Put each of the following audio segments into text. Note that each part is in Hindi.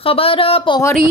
खबर पोहरी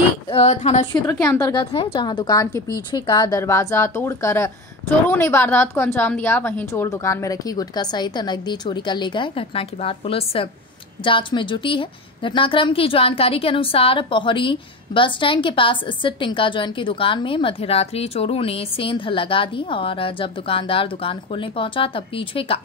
थाना क्षेत्र के अंतर्गत है, जहाँ दुकान के पीछे का दरवाज़ा तोड़कर चोरों ने वारदात को अंजाम दिया। वहीं चोर दुकान में रखी गुटखा सहित नकदी चोरी कर ले गए। घटना के बाद पुलिस जाँच में जुटी है। घटनाक्रम की जानकारी के अनुसार पोहरी बस स्टैंड के पास स्थित टिंका जैन की दुकान में मध्य रात्रि चोरों ने सेंध लगा दी और जब दुकानदार दुकान खोलने पहुँचा तब पीछे का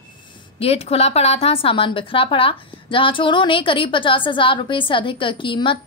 गेट खुला पड़ा था, सामान बिखरा पड़ा। जहाँ चोरों ने करीब पचास हज़ार रुपये से अधिक कीमत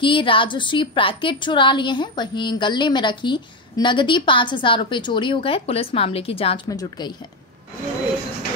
की राजश्री पैकेट चुरा लिए हैं। वहीं गले में रखी नगदी पाँच हज़ार रुपये चोरी हो गए। पुलिस मामले की जाँच में जुट गई है।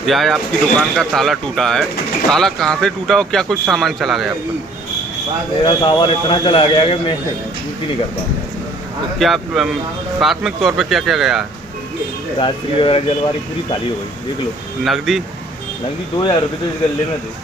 यह आपकी दुकान का ताला टूटा है। ताला कहाँ से टूटा और क्या कुछ सामान चला गया आपका? मेरा सामान इतना चला गया कि मैं कुछ नहीं कर पाता तो क्या प्राथमिक तौर पर क्या क्या गया है? रात्रि वगैरह जलवारी पूरी खाली हो गई देख लो। नकदी नकदी दो हज़ार रुपये तो इस गले में थे।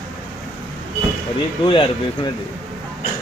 और ये दो हज़ार रुपये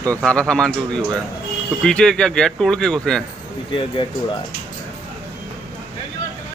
तो सारा सामान चोरी हो गया। तो पीछे क्या गेट तोड़ के घुसे हैं? पीछे गेट तोड़ा है।